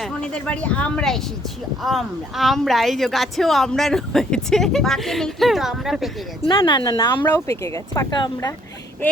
রাসমণিদের বাড়ি আমরা এসেছি আমরা। আমরা এই যে গাছেও আমরা রয়েছে। বাকি নেই কিন্তু আমরা পেকে গেছি। না না না না আমরাও পেকে গেছি। পাকা আমরা।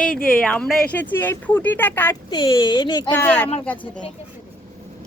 এই যে আমরা এসেছি এই ফুটিটা কাটতে এনে কাট। আমার কাছে দে।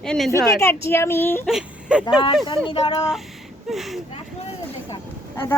এনে ধর। কাটছি আমি। ধরো ধরো।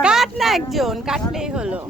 কাট না একজন কাটলেই হলো।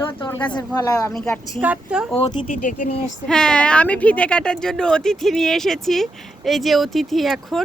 ধর, তোর গাছের ফল আমি কাটছি। ও অতিথি ডেকে নিয়ে এসছে। হ্যাঁ আমি ফিতে কাটার জন্য অতিথি নিয়ে এসেছি। এই যে অতিথি এখন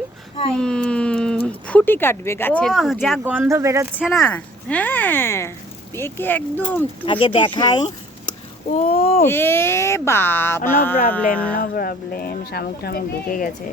ফুটি কাটবে গাছের ও যা গন্ধ বেরোচ্ছে না? হ্যাঁ পেকে একদম আগে দেখাই। ও এ বাবা। নো প্রবলেম নো প্রবলেম শামুক টামুক ঢুকে গেছে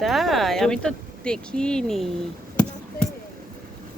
তাই আমি তো দেখিনি।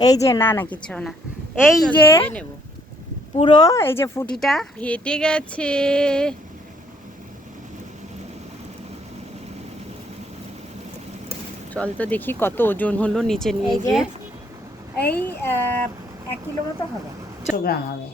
এই যে না না কিছু না। এই যে নেব। পুরো এই যে ফুটিটা। ফেটে গেছে। চল তো দেখি কত ওজন হলো নিচে নিয়ে গিয়ে। এই এক কিলো মতো হবে। গ্রাম হবে।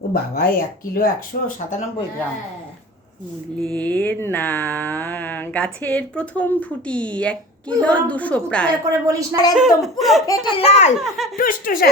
ও বাবা এক কিলো একশো সাতানব্বই গ্রাম। লে না গাছের প্রথম ফুটি এক কিলো দুশো প্রায়। করে বলিস না একদম পুরো ফেটে লাল টুসটুসা।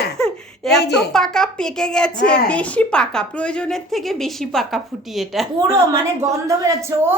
এত পাকা পেকে গেছে হ্যাঁ। বেশি পাকা প্রয়োজনের থেকে বেশি পাকা ফুটি এটা। পুরো মানে গন্ধ বেরোচ্ছে ও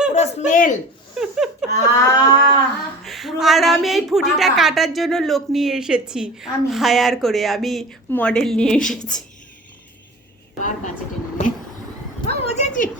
পুরো স্মেল আর আমি এই ফুটিটা কাটার জন্য লোক নিয়ে এসেছি হায়ার করে আমি মডেল নিয়ে এসেছি। আর কাছে টেনে নে। বুঝেছিস